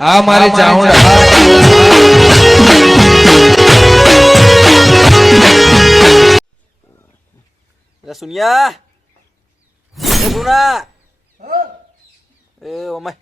હા મારે ચાઉંડા અરે સુનિયા. એ સુના એ ઓમે.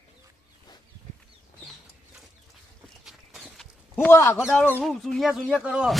હું આખો દાડો હું સુનિયા સુનિયા કરો.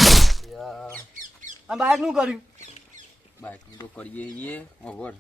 આ બાઇકનું કર્યું? બાઈક તો કરીએ છીએ ઓવર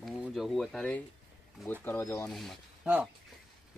હું જવું અત્યારે ગોત કરવા જવાનું હું હા.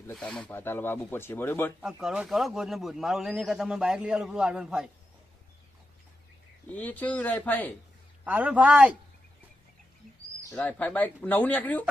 એટલે તમે પાતાલ પાતાલ પર પડશે બરોબર? આ કરો કરો ગોદ ને બોધ. મારો લઈને કે તમે બાઇક લઈ આવો પેલું આરવન ભાઈ. એ છે રાઈફાઈ આરવન ભાઈ! રાઈફાઈ બાઈક નવું નીકળ્યું?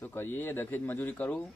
તો કરીએ દખેજ મજૂરી કરું.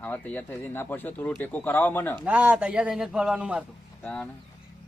આવા તૈયાર થઈ ના પડશે થોડો ટેકો કરાવો મને. ના તૈયાર થઈને જ ફરવાનું મારતું તાણ.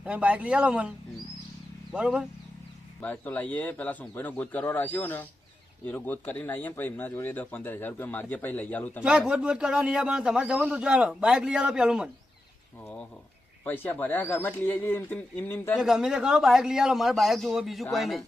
તમે બાઈક લઈ આવો મને. બરોબર? બાઈક તો લાવીએ પેલા સુંભાઈનો ગોત કરવા રાખ્યો ને. એનો ગોત કરીને આવીએ પછી એમના જોડે દસ પંદર હજાર રૂપિયા માગીએ પછી લઈ આલું તમે ગોદ બોધ કરવા નહીં પણ તમારે જવાનું તો ચાલો. બાઇક લઈ આલો પેલું મને. ઓહો. પૈસા ભર્યા ઘરમાં લઈ આવી એમ નીમ ગમે તે કરો બાઈક લઈ આલો. મારે બાઈક જોવો બીજું કોઈ નહીં.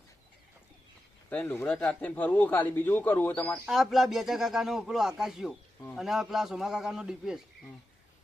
તને લુગડા ટાટ થઈને ફરવું ખાલી બીજું કરવું તમારે? આ પેલા બેચા કાકાનો પેલો આકાશિયો. અને આ પેલા સોમા કાકાનો ડીપીએસ. હમ.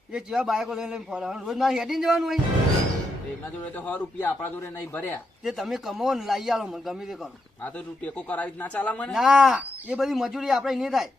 એ જેવા બાઈકો લઈને લઈને ફરવાનું. રોજ મારે હેડીને જવાનું હોય એમના જોડે તો સો રૂપિયા આપણા જોડે નહીં ભર્યા. તે તમે કમો ને લાવી આલો મને ગમે તે કરો. હા તો ટેકો કરાવી ના ચાલે મને? ના એ બધી મજૂરી આપણે નહીં થાય.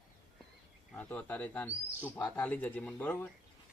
હા તો અત્યારે તાન તું ભાત હાલી જજે મને બરોબર?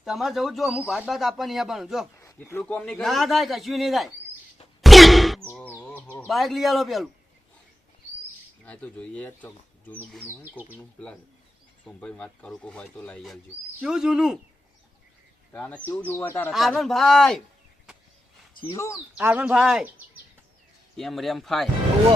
તમારે જવું જો હું ભાત ભાત આપવા નહીં આપવાનું જો. એટલું કોમ નહીં ના થાય કશું નહીં થાય. બાઈક લઈ આલો પેલું. હા તો જોઈએ જ ચોક જૂનું બૂનું હોય કોકનું પેલા સોમભાઈ વાત કરું કોઈ હોય તો લઈ આવજો કેવું જૂનું? તાને કેવું જોવા તારા આનંદ ભાઈ ચિયું આરવન ભાઈ એમ રેમ ફાય. ઓવો.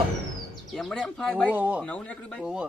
એમ રેમ ફાય ઓવો, ઓવો. નવું નીકળ્યું બાઈક ઓવો.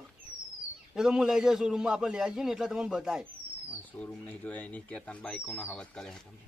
એ તો હું લઈ જઈશ શોરૂમમાં આપણે લઈ આવીએ ને એટલે તમને બતાય. શોરૂમ નહીં જોયા એની કહેતા બાઈકો ના હવાત કરે તમે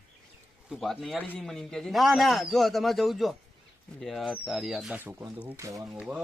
તું વાત નહીં આલી જી મને એમ ના ના જો તમારે જવું જ. તારી યાદના છોકરાને તો શું કહેવાનું હવે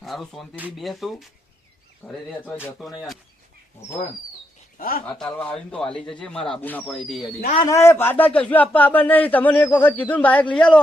સારું શાંતિથી બે તું. ઘરે તો જતો નહીં યાર ભગવાન તાલવા આવીને તો હાલી જજે મારા આબુ ના પડે તે ના ના એ ભાત ભાત કશું આપવા નહીં. તમને એક વખત કીધું ને બાઈક લઈ આલો.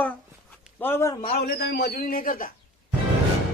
બરોબર મારો ઓલે તમે મજૂરી નહીં કરતા.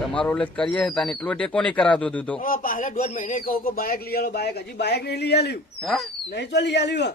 તમારો ઓલે કરીએ તને એટલો ટેકો નહીં કરાવતો તું તો. પહેલા દોઢ મહિને કહું કે બાઈક લઈ આલો બાઇક હજી બાઈક નહીં લઈ આલ્યું. હા? નહીં તો લઈ આલ્યું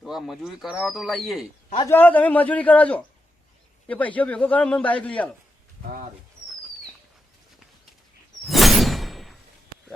તો આ મજૂરી કરાવો તો લાવીએ હા જો હાલો તમે મજૂરી કરાવજો છો એ પૈસો ભેગો કરો મને બાઈક લઈ આલો. સારું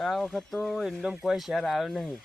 આ વખત તો એકદમ કોઈ શેર આવ્યો નહીં.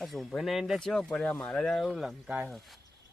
આ સોમભાઈના એંડા પડે પડ્યા મારા દાડા લંકાય હ.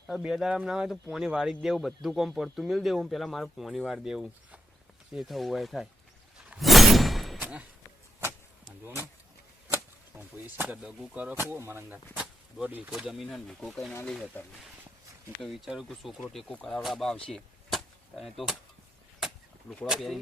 હવે બે દાડા ના હોય તો પોણી વાળી જ દેવું બધું કોમ પડતું મિલ દેવું પેલા મારે પોણી વાળી દેવું. એ થવું હોય થાય. દગું કરો છું મારા દોઢ વીકો જમીન હે ને વીકો કઈ ના લઈ હતા હું તો વિચારું કે છોકરો ટેકો કરાવવા આવશે. તને તો લુકડો પહેરી.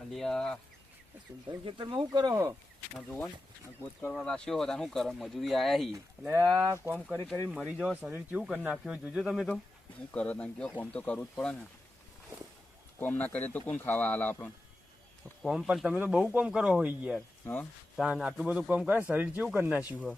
અલ્યા સોમભાઈ ખેતરમાં શું કરો હો? આ જોવન ગોત કરવા રાખ્યો હતા શું કરો? મજૂરી આયા હી એટલે આ કોમ કરી કરી મરી જાવ શરીર કેવું કરી નાખ્યું જોજો તમે તો. શું કરો તને કયો કોમ તો કરવું જ પડે ને. કોમ ના કરીએ તો કોણ ખાવા હાલ આપણને? કોમ પણ તમે તો બહુ કોમ કરો હોય યાર. હા? તાન આટલું બધું કોમ કરે શરીર કેવું કરી નાખ્યું હો?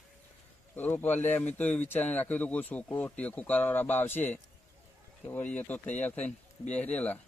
બરોબર લે મેં તો એ વિચારને રાખ્યું હતું કોઈ છોકરો ટેકો કરાવવા આવશે તો વળી એ તો તૈયાર થઈને બેહરેલા.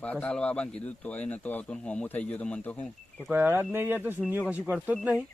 પાતાલ બાબાને કીધું તો એ નતો આવતો હોમો થઈ ગયો તો મને તો શું? તો કોઈ અડાદ નહીં યાર તો શૂન્ય કશું કરતો જ નહીં.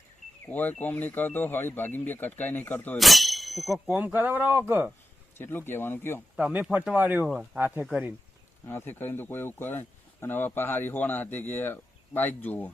કોઈ કોમ નહીં કરતો હળી ભાગીને બે કટકાઈ નહીં કરતો તો કોઈ કોમ કરાવરાવો કે? જેટલું કહેવાનું કયો. તમે ફટવાડ્યો હો હાથે કરીને. હાથે કરીને તો કોઈ એવું કરે અને હવે પહાડી હોના હાથે કે બાઇક જોવો.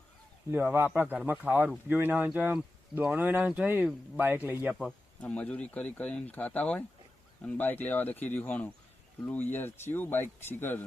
લ્યો હવે આપણા ઘરમાં ખાવા રૂપિયો ના હોય તો એમ દોનો ના હોય બાઇક લઈ ગયા પર. મજૂરી કરી કરીને ખાતા હોય અને બાઇક લેવા દખી રીહોણું પેલું યાર ચિયું બાઇક શીખર.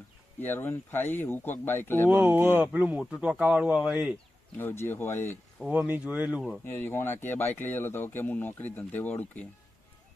એરવન ફાઈ હું કોક બાઇક લે ઓ પેલું મોટું ટોકા વાળું આવે એ. ઓ જે હોય એ. ઓ મી જોયેલું હો. એ હોણા કે બાઇક લઈ આલો તો કે હું નોકરી ધંધે વાળું કે.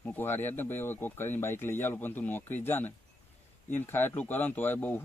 હું કો હારી ને ભાઈ કોક કરીને બાઇક લઈ આલો પણ તું નોકરી જા ને. એને ખાય એટલું કરે ને તો એ બહુ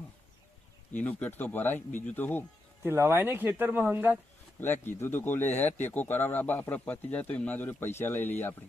એનું પેટ તો ભરાય બીજું તો હું. તે લવાય ને ખેતરમાં હંગાત? એટલે કીધું તો કહું લે હે ટેકો કરાવડા આપણે પતી જાય તો એમના જોડે પૈસા લઈ લઈએ આપણે.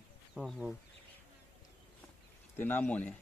તે ના મોને.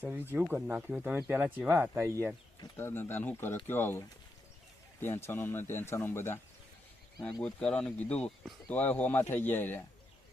શરીર જેવું કરી નાખ્યું તમે પેલા ચેવા હતા યાર. તાન શું કરે? કયો આવો? ટેન્શનો ને ટેન્શનો બધા. મેં ગોત કરવાનું કીધું તો એ હોમાં થઈ ગયા રે.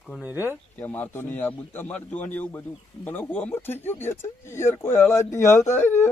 કોને રે? કે માર તો નહીં આબુ તમારે જોવાની એવું બધું. મને હોમાં થઈ ગયું બે છે. યાર કોઈ હળાજ નહીં હાલતા રે.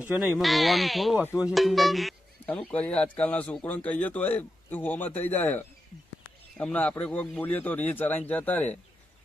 હશો ને એમાં રોવાનું થોડું હતું હશે ચિંતાજી આનું કરીએ આજકાલના છોકરોને કહીએ તો એ હોમાં થઈ જાય. હમણાં આપણે કોઈક બોલીએ તો રી ચરાઈને જતા રે.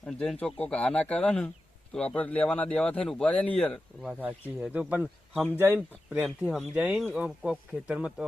અને જઈને ચોક કોક હા ના કરે ને તો આપણે લેવાના દેવા થઈને ઊભા રહે ને યાર વાત સાચી છે તો પણ સમજાઈને પ્રેમથી સમજાઈને આમ કોક ખેતરમાં તો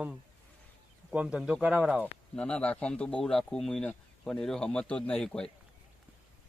કોમ ધંધો કરાવરાવો ના ના રાખવામાં તો બહુ રાખવું મુઈને પણ એ હમતો જ નહીં કોઈ.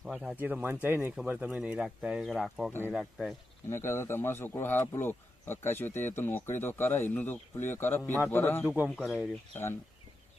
વાત સાચી તો મન ચાહી નહીં ખબર તમે નહીં રાખતા રાખો કે નહીં રાખતા એને કહેતા તમારો છોકરો હા પેલો અક્કાશીઓ તે તો નોકરી તો કરે એનું તો પેલું એ કરે પેટ ભરે. બધું કામ કરાવી રહ્યું. સાન.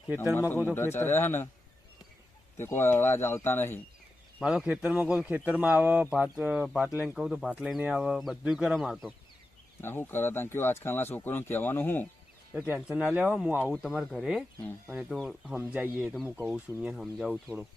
ખેતરમાં અમાર તો ખેતર હે ને તે કોઈ અવાજ આવતા નહીં. મારો ખેતરમાં કહું ખેતરમાં આવે ભાત ભાત લઈને કહું તો ભાત લઈને આવે બધું કરે મારતો આ શું કરે તાં કયો આજકાલના છોકરો કહેવાનું હું? તો ટેન્શન ના લેવા હું આવું તમારા ઘરે અને તો સમજાવીએ તો હું કહું છું ને સમજાવું થોડું.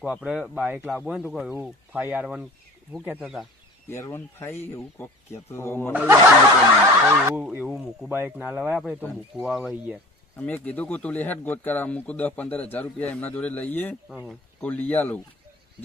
કો આપણે બાઇક લાવવું હોય ને તો કહું એવું ફાઈવ આર વન શું કહેતા હતા. એરવન ફાઈ એવું કોક કહેતો એવું એવું મૂકું બાઇક ના લેવાય આપણે તો મૂકવું આવે યાર અમે કીધું કે તું લે હેડ ગોત કરા મૂકું દસ પંદર હજાર રૂપિયા એમના જોડે લઈએ તો લઈ લઉં.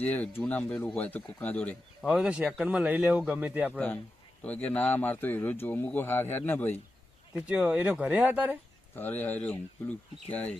જે જૂના પેલું હોય તો કોકના જોડે. હવે તો સેકન્ડમાં લઈ લેવું ગમે તે આપણે. તો કે ના માર તો હીરો જો મૂકો હાર હેડ ને ભાઈ. તે ચો એરો ઘરે હતા રે અરે અરે હું પેલું શું કહેવાય?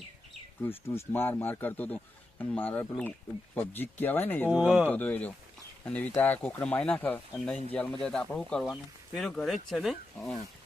ટૂસ ટૂસ માર માર કરતો તો. અને મારા પેલું પબજી કહેવાય ને એ. રમતો તો એરો. અને એવી તા આ મારી નાખે. અને નહીં જેલમાં જાય તો આપણે શું કરવાનું? પેલો ઘરે જ છે ને?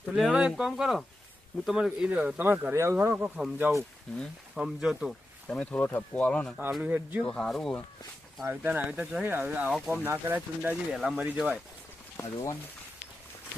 તો લેવા એક કામ કરો. હું તમારે તમારા ઘરે આવું ખરો કોક સમજાવું. સમજો તો. તમે થોડો ઠપકો આલો ને. આલુ હેડજો. તો સારું આવી તા આવી તા જોઈએ આવા કોમ ના કરાય ચુંડાજી વહેલા મરી જવાય. આ જોવો ને.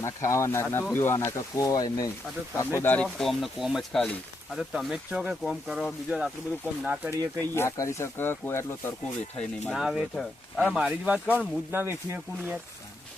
ના ખાવા ના આ ના પીવા ના કે કોઈ નહીં. આખો દાડી કોમ ને કોમ જ ખાલી. આ તો તમે જ છો કે કોમ કરો? બીજો આટલું બધું કોમ ના કરીએ કહીએ. ના કરી શકે કોઈ આટલો તરકો વેઠાય નહીં ના વેઠ. અરે મારી જ વાત કરો ને હું જ ના વેઠી શકું ને યાર.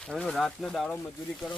તમે રાતનો દાડો મજૂરી કરો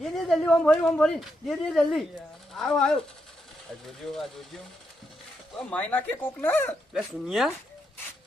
જે જલ્દી ઓમ ભરી ઓમ ભરી. જે જલ્દી. આવ્યો આવ્યો આ જોજો આ જોજો. માઈ નાખે કોક ને સુનિયા.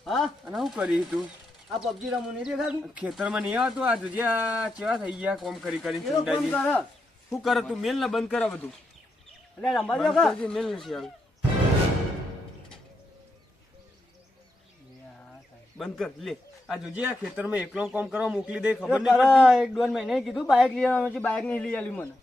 હા? અને હું કરી તું? આ પબજી રમવું નહીં દેખાતું? ખેતરમાં નહીં આવતું આ જોજે કેવા થઈ ગયા કોમ કરી કરી. શું કરે તું? મેલ ને બંધ કરે બધું. એટલે રમવા દો કા મેલ ને શિયાળ. બંધ કર લે. આ જોજે આ ખેતરમાં એકલો કોમ કરવા મોકલી દે ખબર નહીં પડતી? એક દોઢ મહિને કીધું બાઇક લઈ આવવાનું બાઇક નહીં લઈ આલી મને.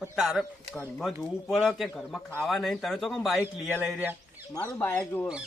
તારે તારે ઘરમાં જોવું પડે કે ઘરમાં ખાવા નહીં તારે તો કેમ બાઈક લઈ લઈ રહ્યા. મારું બાઇક જોવો.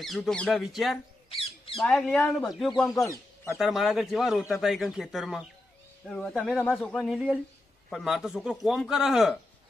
એટલું તો બધા વિચાર. બાઇક લઈ આવ્યો બધું કામ કરું. અત્યારે મારા ઘર કેવા રોતા હતા એક ખેતરમાં? તો મેં તમારા છોકરા નહીં લઈ પણ મારો તો છોકરો કોમ કરે હ.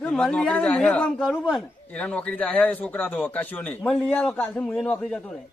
તો હું. એના નોકરી જાય છોકરા તો અકાશીઓ નહીં મને લઈ આવો કાલથી હું નોકરી જતો રહે.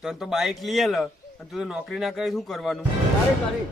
તને તો બાઈક લઈ લે તું નોકરી ના કરી શું કરવાનું? કરી કરી.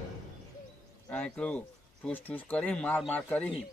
આ એકલું ઠૂસ ઠૂસ કરી માર માર કરી.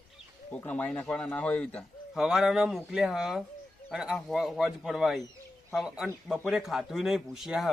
કોકના માઈ નાખવાના ના હોય એવી રીતે. હવારાના મોકલે હ અને આ હો- હોજ પડવા આવી હવ- અને બપોરે ખાતું નહીં ભૂસ્યા હ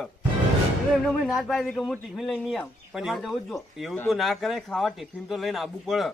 એટલે એમને મને ના પાડી કે હું ટિફિન લઈને નહીં આવું. પણ જવું જો એવું તો ના કરે ખાવા ટિફિન તો લઈને આવવું પડે.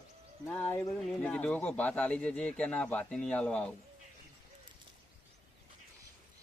ના એ બધું નહીં કીધું કોઈ ભાત આલી જજે કે ના ભાતે નહીં આલવા આવું.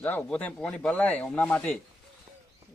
જાઓ ઊભો થઈને પોણી ભલાય હમણાં માટે.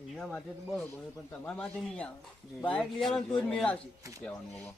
એમના માટે તો બરોબર પણ તમારા માટે નહીં આવે. બાઇક લઈ આવો ને તો જ મેળ આવશે. શું કહેવાનું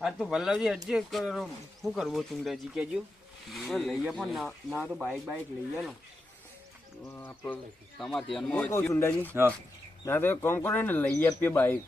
આ તો વલ્લભજી હજી કરો શું કરવું રજી કેજો લઈએ પણ ના તો બાઈક બાઈક લઈએ ને તમારા ધ્યાનમાં કહું ચુંડાજી હા. ના તો એક કરો ને લઈ આપીએ બાઈક.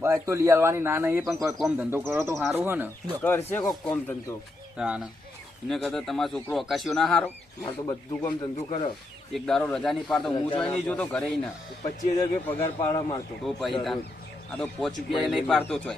બાઈક તો લઈ આવવાની ના નહીં પણ કોઈ કોમ ધંધો કરો તો સારું હોય ને. કરશે કોક કામ ધંધો. ના ના. એને કરતા તમારો છોકરો અકાશ્યો ના હારો. મારે તો બધું કામ ધંધો કરો. એક દારો રજા નહીં પાડતો હું જોઈ નહીં જોતો ઘરે ના. પચીસ હજાર રૂપિયા પગાર પાડા મારતો તો પછી આ તો પોચ રૂપિયા નહીં પાડતો છો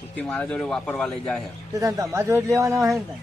સુખી મારા જોડે વાપરવા લઈ જાય તો તને તમારા જોડે લેવાના હોય ને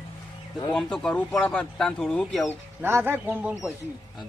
કોમ તો કરવું પડે પણ તાન થોડું કેવું ના થાય કોમ બોમ કશું આ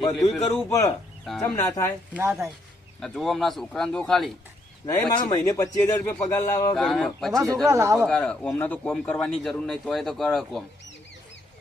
બધું કરવું પડે. ચમ ના થાય? ના થાય. ના જો હમણાં છોકરાને જો ખાલી. નહીં મારે મહિને પચીસ હજાર રૂપિયા પગાર લાવવા તાન ઘરમાં. તમારા 25,000 છોકરા લાવો. હમણાં તો કોમ કરવાની જરૂર નહીં તોય તો કરે કોમ.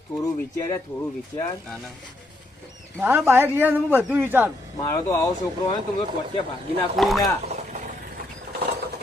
થોડું વિચારે થોડું વિચાર. ના ના. મારા બાઈક લઈ હું બધું વિચારું. મારો તો આવો છોકરો હોય ને તો ટોટિયા ભાગી નાખવું ના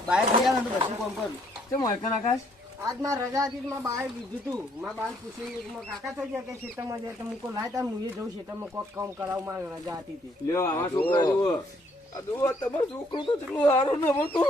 બાઈક લઈ બધું કોમ કરું. ચમ હલકા નાખાશ આજમાં રજા હતી મારા બાએ કીધું તું. મારા પૂછી પૂછ્યું માં કાકા થઈ ગયા કે ખેતરમાં જાય તો હું લાય તાર હું જઉં ખેતરમાં કોક કામ કરાવ મારે રજા હતી તે લ્યો આવા છોકરા જુઓ. આ તમારો છોકરો તો સારો ને તો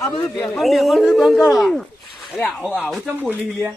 આ બધું ભેગણ ભેગણ બધું બંધ કરો. અરે આવો આવું ચમ બોલી લ્યા?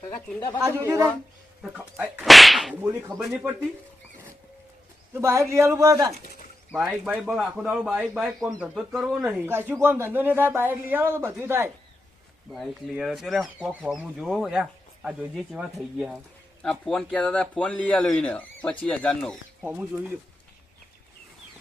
કાકા ચુંડા આ જોજો તાન. તો ખ- આ- આવું બોલી ખબર નહીં પડતી? તો બાઇક લઈ આવવું પડે તાન. બાઈક બાઈક આખો દાડો બાઈક બાઈક કોમ ધંધો જ કરવો નહીં. કશું કોમ ધંધો નહીં થાય બાઇક લઈ આવો તો બધું થાય. બાઈક લઈ આવે રે કોક હોમું જો યા આ જોજે કેવા થઈ ગયા. આ ફોન કહેતા હતા ફોન લઈ આલો એને પચીસ હજાર નો હોમું જોઈ લો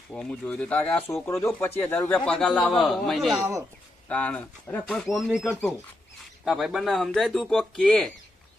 ફોમું જોઈ દઉં તાકે આ છોકરો જો પચીસ હજાર રૂપિયા પગાર લાવે મહિને. તાણ. અરે કોઈ કોમ નહીં કરતો. તા ભાઈ બંને સમજાય તું કોક કે.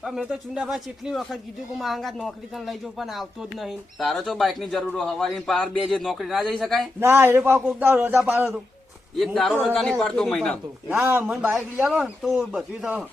પણ મેં તો ચુંડાભાઈ કેટલી વખત કીધું કે અંગાત નોકરી તને લઈ જવું પણ આવતો જ નહીં. તારો તો બાઇકની જરૂર. હવારી પાર બે જે નોકરી ના જઈ શકાય? ના એ પાકો કોક દાડો રજા પાડો તો. એક દારો રજા નહીં પાડતો મહિના ના મને બાઈક લઈ આલો તો બધું થાય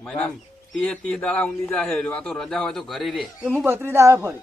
મહિના ત્રીસ ત્રીસ દાડા ઊંધી જાય આ તો રજા હોય તો ઘરે રે. એ હું બત્રી દાડા ફરી.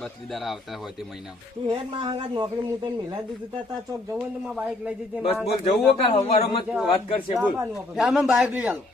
બત્રી દાડા આવતા હોય તે મહિના તું હેડમાં અંગાત નોકરી હું તને મિલાવી દીધું તા તા ચોક જવું હોય ને તો માં બાઈક લઈ જજે બસ બોલ જવું કે હવારો મત વાત કરશે બોલ. ત્યાં મને બાઈક લઈ આલો.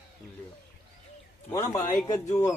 મને બાઈક જ જોવો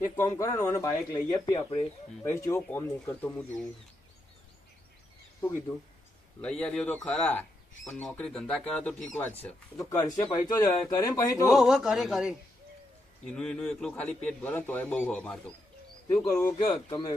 એક કામ કરો ને મને બાઈક લઈ આપી આપણે પછી કેવો કોમ નહીં કરતો હું જોઉં. શું કીધું? લઈ આવ્યો તો ખરા પણ નોકરી ધંધા કરે તો ઠીક વાત છે. તો કરશે પછી તો જ કરે ને પછી તો. કરે કરે. એનું એનું એકલું ખાલી પેટ ભરે તો એ બહુ હોય માર તો. શું કરવું કે તમે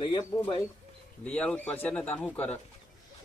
લઈ આપવું ભાઈ? લઈ આવું જ પડશે ને તાન શું કરે?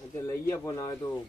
એટલે લઈ આપો ના તો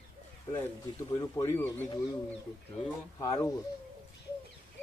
પેલા જીતું ભાઈનું પડ્યું મેં જોયું જોયું? સારું હોય.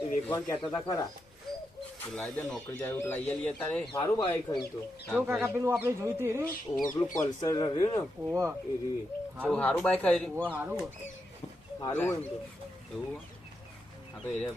એ વેચવાનું કહેતા હતા ખરા. લાવી દે નોકરી જાય એવું તો લઈ લઈએ તારે. સારું બાઈક ખાઈ તો. જો કાકા પેલું આપણે જોયું તું રહ્યું? ઓ પેલું પલ્સર રહ્યું ઓવા એ રહ્યું. જો સારું બાઈક આવી ઓવા સારું હોય. સારું એમ તો. એવું? તો એ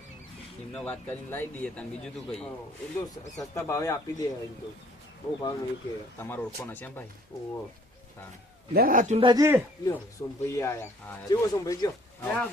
એમનો વાત કરીને લાવી દઈએ તમે બીજું તું કહીએ. એ તો સસ્તા ભાવે આપી દે એમ તો. બહુ ભાવ નહીં કે. તમારો ઓળખો નથી એમ ભાઈ? ઓવો લે ચુંડાજી. લ્યો સોમભાઈ આયા. હા, કેવો સોમભાઈ ગયો?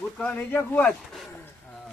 ગુટકા નહીં ગયા ખુવાજ.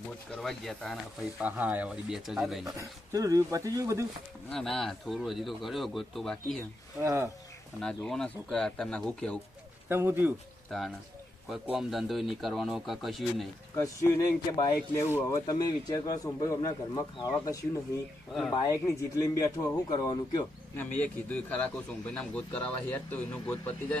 ગોત કરવા ગયા તા ના પછી પાહા આયા વળી બે ચજી લઈને. ચલો રહ્યું પતી ગયું બધું? ના ના થોડું હજી તો કર્યો ગોત તો બાકી છે. હા. ના જોવો ને છોકરા અત્યારના હું કેવું? તમે હું થયું? તાણા. કોઈ કોમ ધંધો નહીં કરવાનો કે કશું નહીં. કશું નહીં કે બાઈક લેવું. હવે તમે વિચાર કરો સોમભાઈ હમણાં ઘરમાં ખાવા કશું નહીં. બાઈકની જીત લઈને બેઠો શું કરવાનું કયો? ને મેં એ કીધું ખરા કહું છું ભાઈ નામ ગોત કરાવવા હેત તો એનું ગોત પતી જાય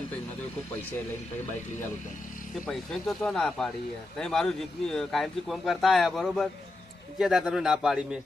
ને તો એમનો તો કોઈ પૈસા લઈને પછી બાઈક લઈ જાવ તમે તે પૈસા તો તો ના પાડી યાર. તમે મારું જીતની કાયમથી કોમ કરતા આવ્યા બરોબર? વિચારતા તમને ના પાડી મેં?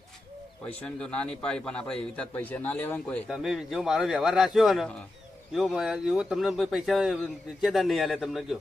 પૈસા તો ના નહીં પાડી પણ આપણે એવી રીતે પૈસા ના લેવા કોઈ. તમે જેવો મારો વ્યવહાર રાખ્યો ને એવો એવો તમને પૈસા પૈસા વિચેદાર નહીં હાલે તમને કયો?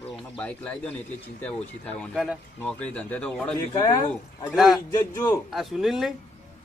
બરો બાઈક લાવી દો ને એટલી ચિંતા ઓછી થાય. નોકરી ધંધે તો હું. જો. ઇજ્જત જો. આ સુનિલ નહીં?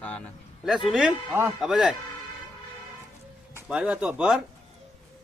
તાણ. એટલે સુનિલ. હા. બજાય મારી વાત તો ભર.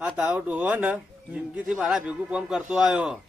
આ તારો ડોહો ને જિંદગીથી મારા ભેગું કોમ કરતો આવ્યો.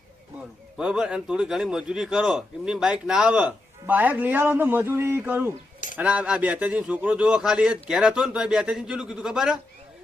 બરોબર. અને થોડી ઘણી મજૂરી કરો. એમની બાઈક ના આવે. બાઇક લઈ આવો તો મજૂરી કરું. અને આ બેતાજી છોકરો જોવો ખાલી ઘેર હતો ને તો બેતાજી ચેલું કીધું ખબર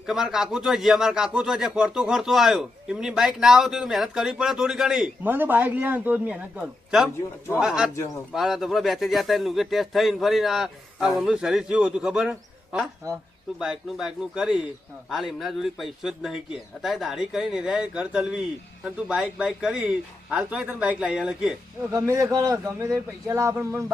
કે મારા કાકુ તો જે મારા કાકુ તો જે ખોરતો ખોરતો આવ્યો. એમની બાઈક ના આવે તો મહેનત કરવી પડે થોડી ઘણી. મને બાઇક લઈ આવે તો જ મહેનત કરું. ચમ? આ- આ- મારા તો પેલો બેતે જતા નુકે ટેસ્ટ થઈને ને આ આ અમનું શરીર કેવું હતું ખબર હે? તું બાઈકનું બાઈકનું કરી હાલ એમના જોડે પૈસો જ નહીં કે. અત્યારે દાઢી કરીને રે ઘર ચલવી. અને તું બાઈક બાઇક કરી હાલ તોય તને બાઈક લાવી આલે કે. ગમે તે કરો ગમે તે પૈસા લાવ પણ મને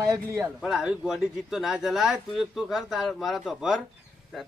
બાઇક લઈ આલે. પણ આવી ગોડી જીત તો ના ચલાય તું તું કર તાર મારા તો ભર.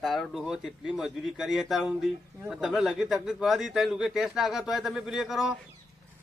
તારો ડોહો કેટલી મજૂરી કરી હતા ઊંધી તમને લગી તકલીફ પડવા દી તઈ લુકે ટેસ્ટ ના કરો તોય તમે પ્રિય કરો.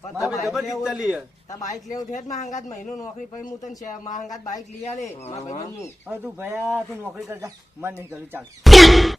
તમે તાર બાઈક જબરજસ્ત લેવું- ચાલી હે. બાઈક લેવું છે મારા મહિનો નોકરી પછી હું તને શેર- બાઈક લઈ આલે. હવે તું ભયા તું નોકરી કરજા મને નહીં કરવી ચાલ.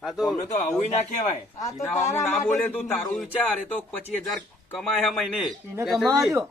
આ તો અમને તો આવું ના કહેવાય. આ તો તારા ના બોલે તું તારું વિચાર એ તો પચીસ કમાય હે મહિને. એને કમાવા દો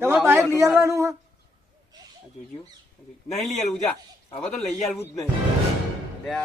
તમારે બાઇક લઈ આવવાનું હા? જોજો. નહીં લઈ આલવું જા. હવે તો લઈ આલવું જ નહીં.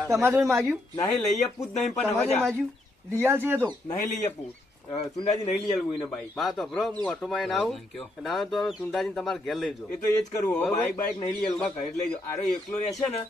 તમારે માગ્યું? નહીં લઈ આપવું જ નહીં પણ હવે. માગ્યું? લઈ આવશે તો. નહીં લઈ આપવું. ચુંડાજી નહીં લઈ આવું એને બાઈક બા તો ભરો હું ઓટોમાં આવીને આવું. ના તો ચુંડાજી તમારે ઘેર લઈ જાઓ. એ તો એ જ કરવું બાઈક બાઈક નહીં લઈ આલવું ઘરે લઈ જાઓ. આરો એકલો રહેશે ને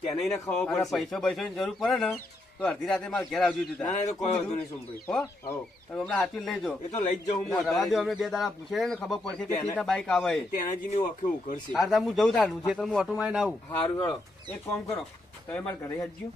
તેને એને ખાવા પડે પડશે. પૈસો પૈસો ની જરૂર પડે ને તો અડધી રાતે મારે ઘેર આવજો તું ના, એ તો કોઈ વાંધો નહીં સોમભાઈ. હો? હો. તમે હમણાં હાથી લઈ જાઓ. એ તો લઈ જ જાઉં હું રવા દો અમે બે દાડા પૂછે ને ખબર પડશે કે સીધા બાઈક આવે. તેનાજીની ઓખે ઉઘડશે. હાર હું જઉં તારું છે તમે હું ઓટોમાં આવું. સારું ચલો એક કામ કરો તમે મારા ઘરે હેડજો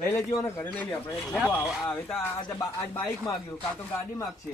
લઈ લેજો અને ઘરે લઈ લે આપણે. આવે તો આજ આજ બાઈક માગ્યો. કાં તો ગાડી માગશે.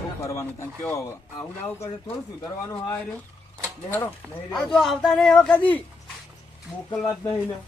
શું કરવાનું તને? કયો હવે? આવું ને આવું કરશે થોડું કરવાનું હા રે લે હેડો નહીં આ તો આવતા નહીં હવે કદી. મોકલવા જ નહીં ને.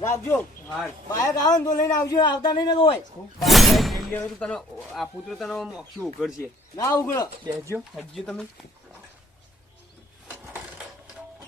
રાખજો. હા. બાઇક આવે ને તો લઈને આવજો આવતા નહીં ને કોઈ બાઈક બાઈક તો તને આ પુત્ર તને અક્ષી ઉઘડશે. ના ઉગડો બેસજો હજજો તમે.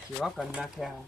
કેવા કરી નાખ્યા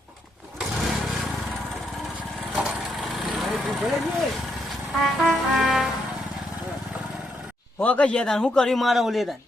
હો કે જે તાન કર્યું મારા ઓલે તાન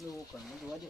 એવું કરવું જોવા દે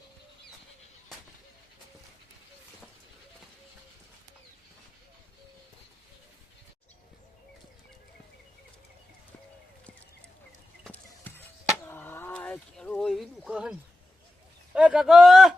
કાકા.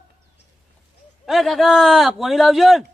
એ કાકા, પોણી લાવજો ને.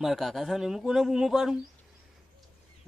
મારા કાકા છે હું કોને બૂમો પાડું.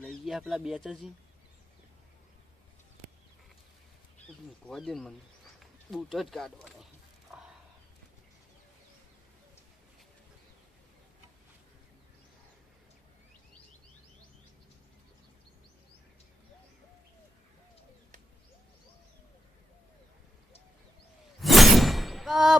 લઈ ગયા પેલા બે ચસી મૂકવા દે મને. બૂટ જ કાઢવાનો.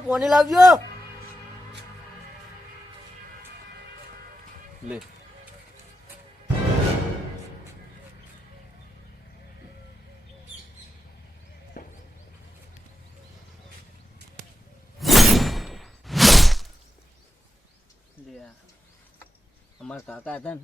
પોની લાવજો. લે. અમારા કાકા હતા ને,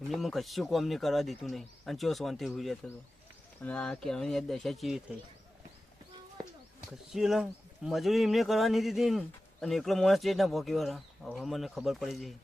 એમને મને કશું કોમ નહીં કરવા દીધું નહીં. અને ચો શાંતિ હોઈ જતો હતો. અને આ કહેવાની દશા ચીવી થઈ. કશું મજૂરી એમને કરવાની દીધી ને. અને એકલો માણસ ચેટ ના વાળા હવે મને ખબર પડી જઈ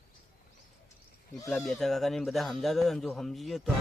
એ પેલા બેટા કાકાને બધા સમજાતા હતા ને જો સમજી ગયો તો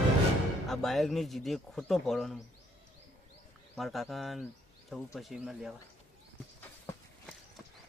આ- બાઇકની જીદે ખોટો ફોડવાનો. મારા કાકા જવું પછી એમને લેવા.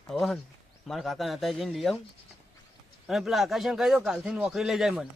હવે મારા કાકા હતા જઈને લઈ આવું. અને પેલા આકાશ એમ કહી દો કાલથી નોકરી લઈ જાય મને.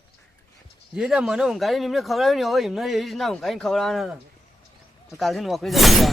જે રીતે મને ઊંઘાડીને એમને ખવડાવી ને હવે એમને એવી રીતના ઊંઘાડીને ખવડાવવાના હતા. કાલથી નોકરી જાય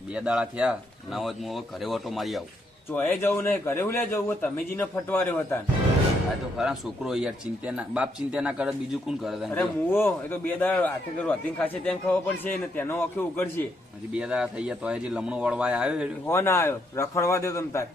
બે દાડા થયા ના હોય હું હવે ઘરે ઓટો મારી આવું. ચોએ જવું નહીં ઘરે લે જવું તમે જીને ફટવાર્યો હતા ને. આ તો ખરા છોકરો યાર ચિંતા ના બાપ ચિંતા ના કરે બીજું કોણ કરે અરે મુવો એ તો બે દાડા હાથે તો રોતીન ખાશે તેમ ખબર પડશે ને તેનો આંખે ઉઘડશે. હજી બે દાડા થઈ ગયા તો હજી લમણો વળવા આવ્યો હો ના આવ્યો રખડવા દે તમ તાર.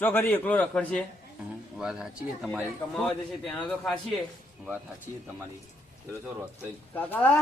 ચો ખરી એકલો રખડશે? વાત સાચી છે તમારી. કમાવા જશે ત્યાં તો ખાશે. વાત સાચી છે તમારી. પેલો તો રોજ થઈ કાકા!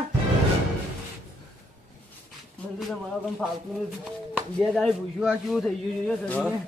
મને તો મારા કામ ફાવતું નથી. બે દાડે પૂછ્યું આ કેવું થઈ ગયું છે તો લે,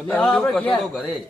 અત્યારે આપણે કેવું કરતો ઘેર.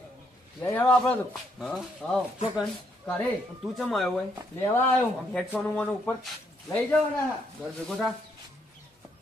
તો ઘરે લઈ આવો આપણે તો. હા? હા. ચોકન કરે તું ચમ આવ્યો હોય? લેવા આવ્યો આમ હેડસોનું મને ઉપર. લઈ જાઓ ને ઘર ભેગો થા.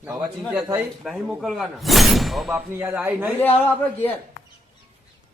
હવે ચિંતા થઈ? નહીં મોકલવાના. હવે બાપની યાદ આવી નહીં? લે આવો આપણે ઘેર.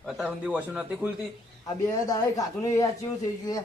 અત્યાર સુધી વોશો નથી ખુલતી. આ બે દાડા ખાતું નહીં યાદ થઈ ગયું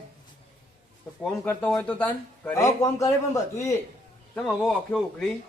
તો કોમ કરતો હોય તો તાન? કરે કોમ કરે પણ બધું એ તમ હવે ઓખ્યો ઉકળી?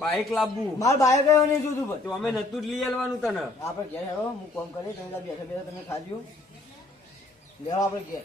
બાઈક લાવવું. માર બાઇક આવ્યો નહીં જોતું પણ. તો અમે નતું જ લઈ આવવાનું તને. આપણે ઘેર હેડો હું કોમ કરી તમે ત્યાં બેઠા બેઠા તમે ખાજો. લેવા આપણે ઘેર.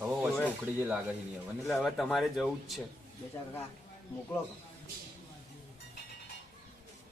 હવે વસ્તુ ઉખડી જે લાગે છે નહીં હવે. એટલે હવે તમારે જવું જ છે. કાકા મોકલો.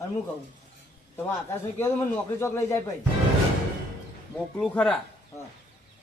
અને હું કહું તમે આકાશ કહો તો મને નોકરી ચોક લઈ જાય ભાઈ મોકલું ખરા. હા.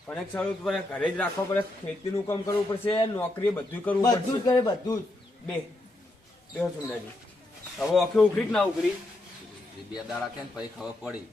પણ એક સારું પડે ઘરે જ રાખવો પડે ખેતીનું કામ કરવું પડશે નોકરી બધું કરવું બધું જ કરે બધું જ. બે. બે ચુંડાજી હવે આખે ઉઘરી ના ઉઘરી? બે દાડા કે પછી ખબર પડી.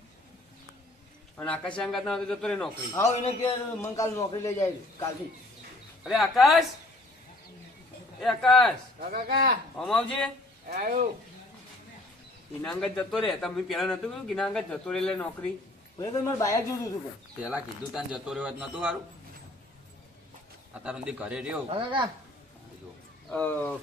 અને આકાશ અંગાત ના જતો રે નોકરી. હા એને કે મને કાલ નોકરી લઈ જાય કાલથી. અરે આકાશ! એ આકાશ! કાકા આમ આવજે. આવ્યો ઇનાંગત જતો રે. તમે પેલા નતું કીધું કે જતો રે લે નોકરી? મેં તો મારે બાયા જોયું હતું પણ. પેલા કીધું તાન જતો રહ્યો જ નતું સારું અત્યાર સુધી ઘરે રહ્યો કાકા.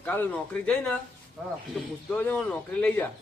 કાલ નોકરી જઈ ને હા. તો પૂછતો આવજે નોકરી લઈ જા.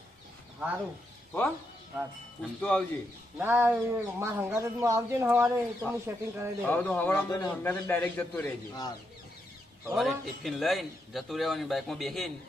સારું હો? હા. પૂછતો આવજે. ના મારા હંગાત જ આવજે ને સવારે તો હું સેટિંગ કરી દે હવે તો હવાડા મને હંગાતે ડાયરેક્ટ જતો રહેજે. હા. સવારે ટિફિન લઈને જતું રહેવાની બાઇકમાં બેસીને.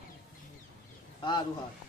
સારું સારું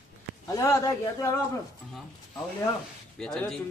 અલે હા તારે ગયા તો હેડો આપણે. હા. હવે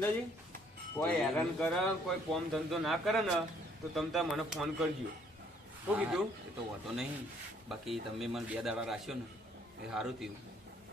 લે કોઈ હેરાન કરે કોઈ કોમ ધંધો ના કરે ને તો તમ મને ફોન કરજો. શું કીધું? એ તો વાંધો નહીં. બાકી તમે મને બે દાડા રાખ્યો ને. એ સારું થયું.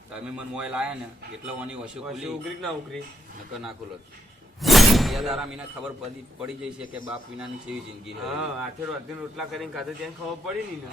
તમે મને મોબાઈલ આયા ને એટલે વાની પછી ખુલી. ઉગરી ના ઉગરી નકર ના ખુલો. બે દાડા મીને ખબર પડી પડી જઈ છે કે બાપ વિનાની કેવી જિંદગી હા હાથે રોટલી રોટલા કરીને ખાધો ત્યાં ખબર પડી ની.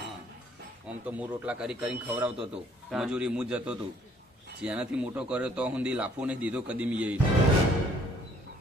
આમ તો હું રોટલા કરી કરીને ખવડાવતો હતો. મજૂરી હું જતો હતો. જેનાથી મોટો કર્યો તો હું લાફો નહીં દીધો કદી મી એવી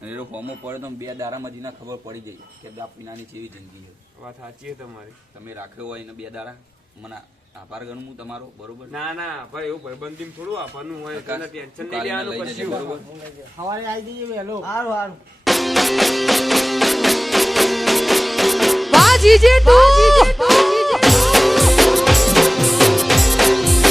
અને એ હોમો પડે તો બે દાડામાં જ ખબર પડી ગઈ કે બાપ વિનાની કેવી જિંદગી વાત સાચી છે તમારી. તમે રાખ્યો હોય ને બે દાડા મને આભાર ગણું હું તમારો બરોબર? ના ના ભાઈ એવું ભાઈબંધી થોડું આપવાનું હોય તને ટેન્શન નહીં લેવાનું પછી. બરોબર? સવારે આવી જઈએ વહેલો. સારું સારું બાજી જે તું!